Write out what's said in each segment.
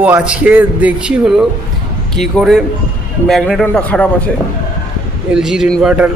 তো আজকে দেখছি হলো কি করে ম্যাগনেটনটা খারাপ আছে এলজির ইনভার্টার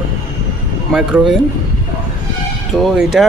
মাইক্রোওয়েভ তো এটা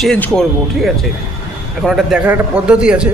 চেঞ্জ করব, ঠিক আছে? এখন একটা দেখার একটা পদ্ধতি আছে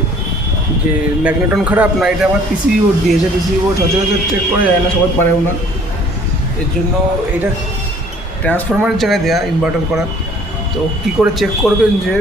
যে ম্যাগনেটন খারাপ, না এটা আমার পিসিবি বোর্ড দিয়েছে পিসিবি বোর্ড সচরাচর চেক করে যায় না, সবাই পারেও না। এর জন্য এটা ট্রান্সফরমারের জায়গায় দেওয়া ইনভার্টার করা। তো কী করে চেক করবেন যে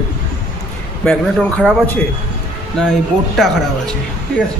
ম্যাগনেটন খারাপ আছে না, এই বোর্ডটা খারাপ আছে, ঠিক আছে?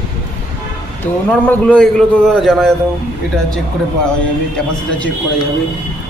তো নর্মালগুলো, এগুলো তো জানা যেত, এটা চেক করে পাওয়া যাবে ক্যাপাসিটার চেক করা যাবে।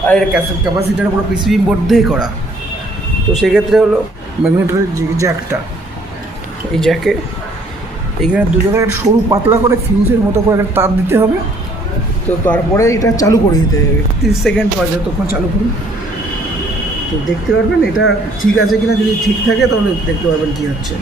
আর এটা ক্যাপাসিটার পুরো পিসিবি বোর্ড দিয়েই করা। তো সেক্ষেত্রে হলো ম্যাগনেটরের যে জ্যাকটা এই জ্যাকে এখানে দু জায়গায় সরু পাতলা করে ফিউজের মতো করে একটা তার দিতে হবে। তো তারপরে এটা চালু করে দিতে হবে। তিরিশ সেকেন্ড পর যতক্ষণ চালু করুন। তো দেখতে পারবেন, এটা ঠিক আছে কিনা যদি ঠিক থাকে, তাহলে দেখতে পারবেন কী হচ্ছে।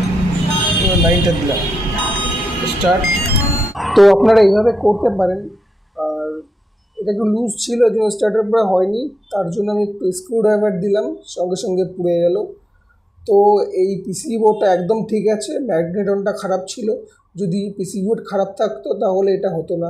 লাইনটা দিলাম। স্টার্ট তো আপনারা এইভাবে করতে পারেন। আর এটা একটু লুজ ছিল জন্য স্টার্টার পরে হয়নি। তার জন্য আমি একটু স্ক্রু ড্রাইভার দিলাম, সঙ্গে সঙ্গে পুড়ে গেল। তো এই পিসি বোর্ডটা একদম ঠিক আছে ম্যাগনেটনটা খারাপ ছিল। যদি পিসি বোর্ড খারাপ থাকতো, তাহলে এটা হতো না।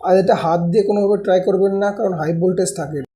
আর এটা হাত দিয়ে কোনোভাবে ট্রাই করবেন না, কারণ হাই ভোল্টেজ থাকে।